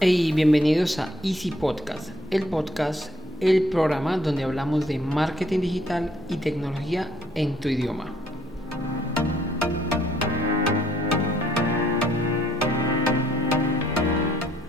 Hey, bienvenidos a Easy Podcast, el podcast, el programa donde hablamos de marketing digital y tecnología en tu idioma.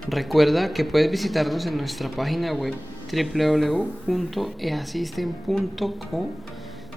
Recuerda que puedes visitarnos en nuestra página web www.easystem.co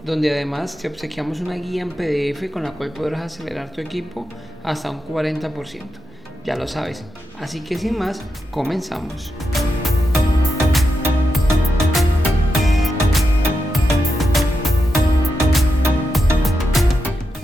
donde además te obsequiamos una guía en PDF con la cual podrás acelerar tu equipo hasta un 40% ya lo sabes. Así que sin más, comenzamos.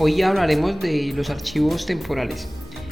Hoy hablaremos de los archivos temporales.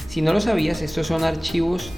Si no lo sabías, estos son archivos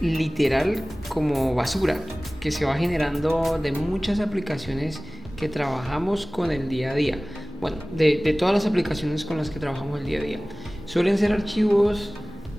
literal como basura que se va generando de muchas aplicaciones que trabajamos con el día a día. Bueno, de, de todas las aplicaciones con las que trabajamos el día a día. Suelen ser archivos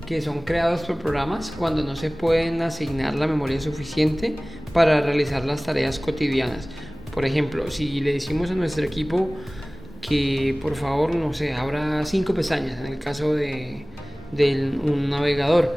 que son creados por programas cuando no se pueden asignar la memoria suficiente para realizar las tareas cotidianas. Por ejemplo, si le decimos a nuestro equipo que por favor, no sé, abra cinco pestañas en el caso de, un navegador,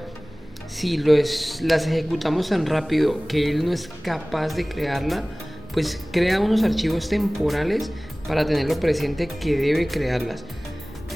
si las ejecutamos tan rápido que él no es capaz de crearla, pues crea unos archivos temporales para tenerlo presente que debe crearlas.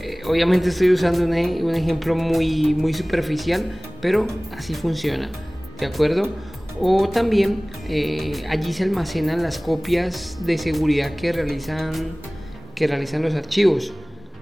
Eh, obviamente estoy usando un, ejemplo muy, muy superficial, pero así funciona, ¿de acuerdo? O también eh, allí se almacenan las copias de seguridad que realizan, que realizan los archivos.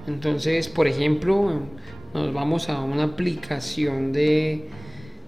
Entonces, por ejemplo, nos vamos a una aplicación de,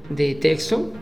de texto,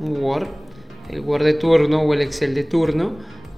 Word, el Word de turno o el Excel de turno.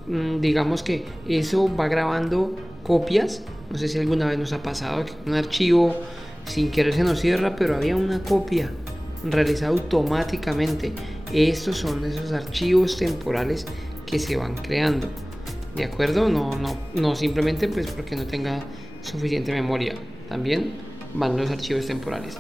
Mm, digamos que eso va grabando copias no sé si alguna vez nos ha pasado que un archivo sin querer se nos cierra, pero había una copia realizada automáticamente. Estos son esos archivos temporales que se van creando. ¿De acuerdo? No, no, no simplemente pues porque no tenga suficiente memoria. También van los archivos temporales.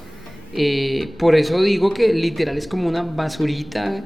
Eh, por eso digo que literal es como una basurita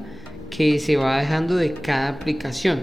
que se va dejando de cada aplicación.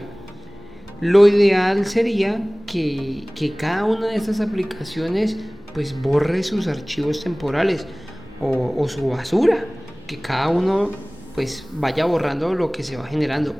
Lo ideal sería que, cada una de estas aplicaciones pues borre sus archivos temporales o, su basura, que cada uno pues vaya borrando lo que se va generando.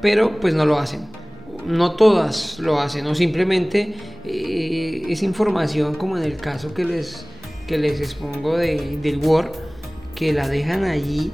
Pero pues no lo hacen. No todas lo hacen, o simplemente eh, es información como en el caso que les, que les expongo de, del Word, que la dejan allí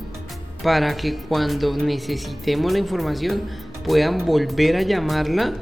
para que cuando necesitemos la información puedan volver a llamarla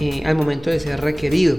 eh, al momento de ser requerido.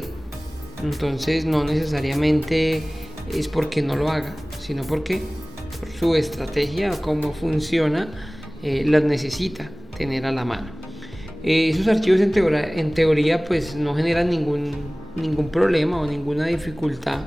Entonces no necesariamente es porque no lo haga, sino porque por su estrategia cómo funciona eh, las necesita tener a la mano. Eh, esos archivos en teoría, en teoría pues no generan ningún, ningún problema o ninguna dificultad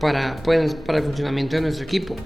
para, pues, para el funcionamiento de nuestro equipo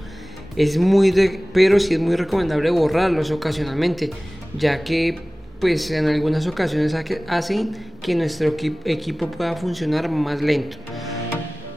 es muy pero sí es muy recomendable borrarlos ocasionalmente, ya que pues en algunas ocasiones hacen que nuestro equipo pueda funcionar más lento.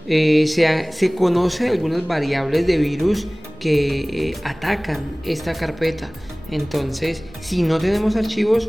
Eh, se, se, conoce algunas variables de virus que eh, atacan esta carpeta. Entonces, si no tenemos archivos,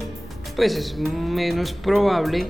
pues es menos probable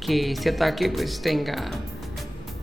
que este ataque pues tenga,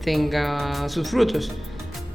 tenga sus frutos.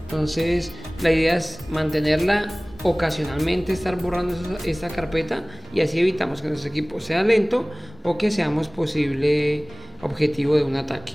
Entonces, la idea es mantenerla ocasionalmente, estar borrando esta carpeta y así evitamos que nuestro equipo sea lento o que seamos posible objetivo de un ataque.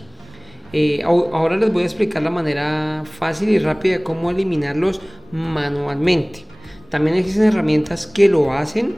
Eh, ahora les voy a explicar la manera fácil y rápida de cómo eliminarlos manualmente. También existen herramientas que lo hacen,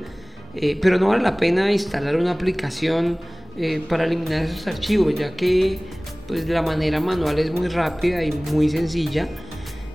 eh, pero no vale la pena instalar una aplicación eh, para eliminar esos archivos, ya que pues, la manera manual es muy rápida y muy sencilla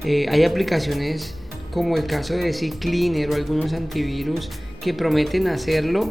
hay aplicaciones como el caso de CCleaner o algunos antivirus que prometen hacerlo,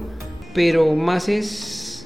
pero más es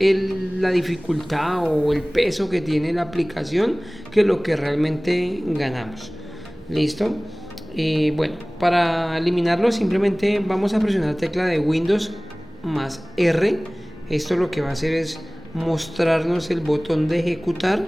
la dificultad o el peso que tiene la aplicación que lo que realmente ganamos. ¿Listo? Y bueno, para eliminarlo simplemente vamos a presionar la tecla de Windows más R. Esto lo que va a hacer es mostrarnos el botón de ejecutar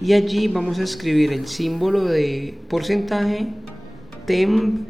y allí vamos a escribir el símbolo de porcentaje, temp,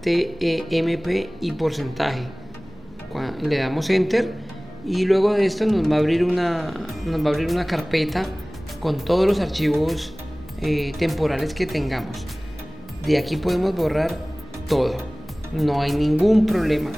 temp y porcentaje. Le damos enter y luego de esto nos va a abrir una, nos va a abrir una carpeta con todos los archivos eh, temporales que tengamos. de aquí podemos borrar todo. No hay ningún problema.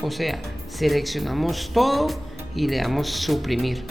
O sea, seleccionamos todo y le damos suprimir.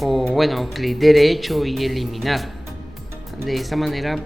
O bueno, clic derecho y eliminar. De esta manera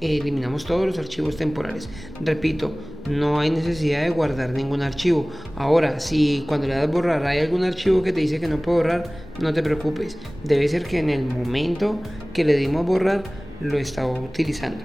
eliminamos todos los archivos temporales. Repito, no hay necesidad de guardar ningún archivo. Ahora, si cuando le das borrar hay algún archivo que te dice que no puedo borrar, no te preocupes. Debe ser que en el momento que le dimos borrar lo estaba utilizando.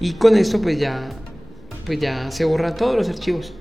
Y con esto pues ya, pues ya se borran todos los archivos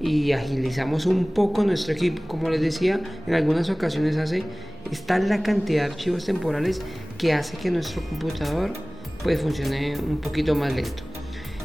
y agilizamos un poco nuestro equipo. Como les decía, en algunas ocasiones hace está la cantidad de archivos temporales que hace que nuestro computador pues funcione un poquito más lento.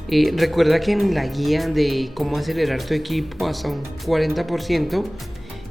Eh, recuerda que en la guía de cómo acelerar tu equipo hasta un 40%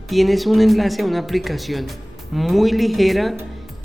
tienes un enlace a una aplicación muy ligera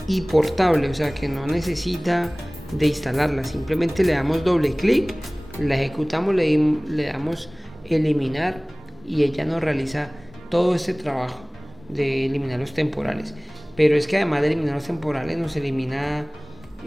y portable, o sea que no necesita de instalarla, simplemente le damos doble clic, la ejecutamos, le, le damos eliminar y ella nos realiza todo ese trabajo de eliminar los temporales. Pero es que además de eliminar los temporales nos elimina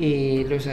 eh, los,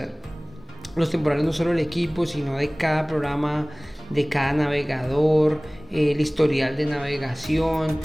los temporales no solo del equipo, sino de cada programa, de cada navegador, el historial de navegación.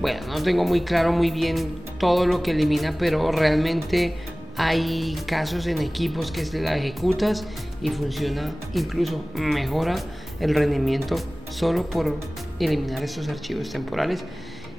Bueno, no tengo muy claro muy bien todo lo que elimina, pero realmente hay casos en equipos que la ejecutas y funciona, incluso mejora el rendimiento solo por eliminar estos archivos temporales.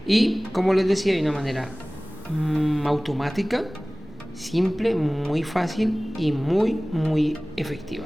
Y como les decía, de una manera mm, automática, simple, muy fácil y muy, muy efectiva.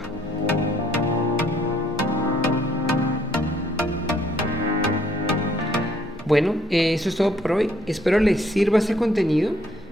Bueno, eso es todo por hoy. Espero les sirva este contenido,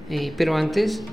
eh, pero antes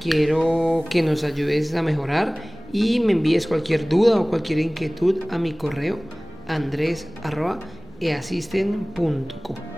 quiero que nos ayudes a mejorar y me envíes cualquier duda o cualquier inquietud a mi correo andres.easisten.co.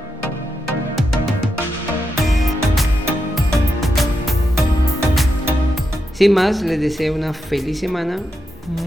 Sin más, les deseo una feliz semana,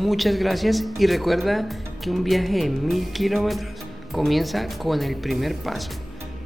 muchas gracias y recuerda que un viaje de mil kilómetros comienza con el primer paso.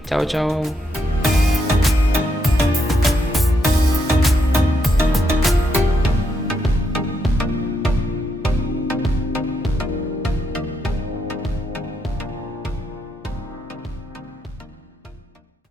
Chao, chao.